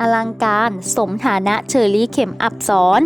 อลังการสมฐานะเชอรี่เข็มอับสอน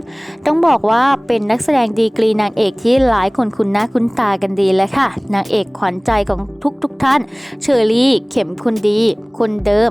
ต้องบอกว่าเป็นนักแสดงดีกรีนางเอกที่หลายคนคุ้นหน้าคุ้นตากันดีเลยค่ะนางเอกขวัญใจของทุกๆทท่าน เชอรี่เข็มคุณดีคนเดิม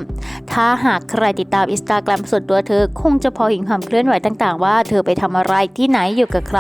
ถ้าหากใครติดตามอินสตาแกรมส่วนตัวเธอ คงจะพอเห็นความเคลื่อนไหวต่างๆ ว่าเธอไปทำอะไรที่ไหนอยู่กับใคร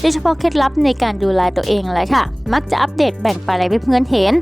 โดยเฉพาะเคล็ดลับในการดูแลตัวเองเลยค่ะ มักจะอัปเดตแบ่งปันอะไรให้เพื่อนเห็น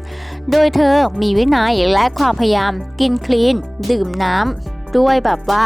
โดยเธอมีวินัยและความพยายามกินคลีน ดื่มน้ำ ด้วยแบบว่า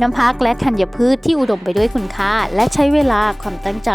น้ำพักและธัญพืชที่อุดมไปด้วยคุณค่า และใช้เวลาความตั้งใจ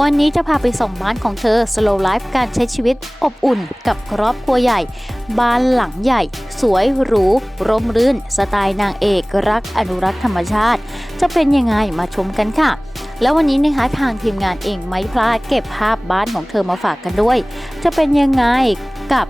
วันนี้จะพาไปส่องบ้านของเธอ slow life การใช้ชีวิตอบอุ่นกับครอบครัวใหญ่ บ้านหลังใหญ่ สวยหรู ร่มรื่น สไตล์นางเอกรักอนุรักษ์ธรรมชาติ จะเป็นยังไงมาชมกันค่ะแล้ววันนี้นะคะทางทีมงานเองไม่พลาดเก็บภาพบ้านของเธอมาฝากกันด้วย จะเป็นยังไงกับ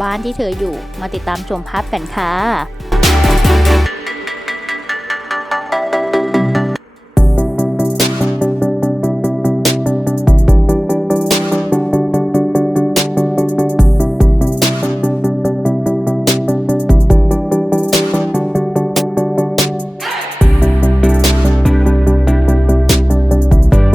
บ้านที่เธออยู่มาติดตามชมภาพกันค่ะ